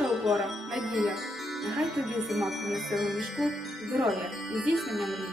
наша опора, надія. Нехай тобі зима принесе у мішку здоров'я і здійснення мрії.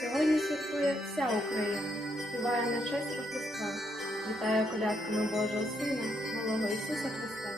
Сьогодні святкує вся Україна, співає на честь Рождества, вітає колядками Божого Сина, малого Ісуса Христа.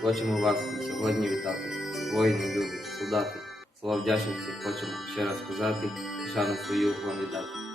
Хочемо вас сьогодні вітати, воїни любі, солдати. Слова вдячності хочемо ще раз сказати і шану свою вам віддати.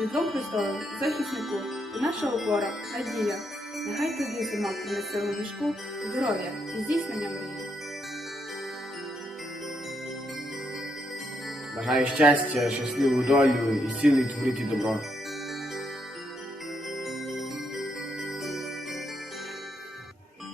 Різдвом Христовим, захиснику, ти наша опора, надія. Нехай тобі зима принесе у мішку здоров'я і здійснення мрії. Бажаю щастя, щасливу долю і сили творити добро.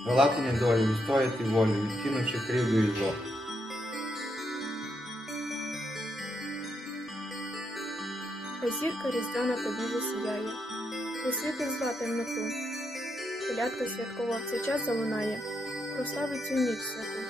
Долати недолю, відстояти волю, відкинувши кривду і зло. Хай зірка різдвяна тобі засіяє, просвітить зла темноту. Колядка святкова в цей час залунає, прославить ніч святу.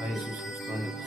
Хай Ісус Христос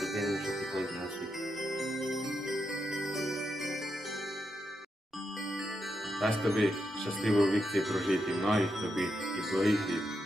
родини, що приходить на світ. Дасть тобі щасливо в віці прожити многих тобі і благих літ.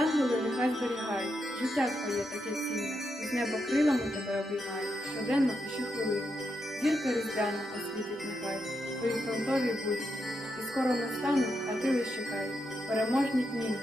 Янголи нехай зберігають, життя твоє таке цінне, з неба крилами тебе обіймають, щоденно і щохвилину. Зірка різдвяна освітить нехай, твої фронтові будні, і скоро настануть, а ти лиш чекай, переможні дні не.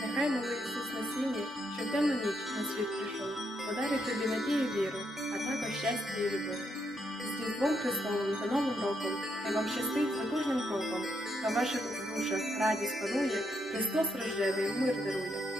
Нехай малий Ісус на сіні, що темну ніч на світ прийшов, подарить тобі надію віру, а також щастя і любов. З Різдвом Христовим та Новим роком, хай вам щастить за кожним кроком, На ваших душах радість панує, Христос рождений, мир дарує.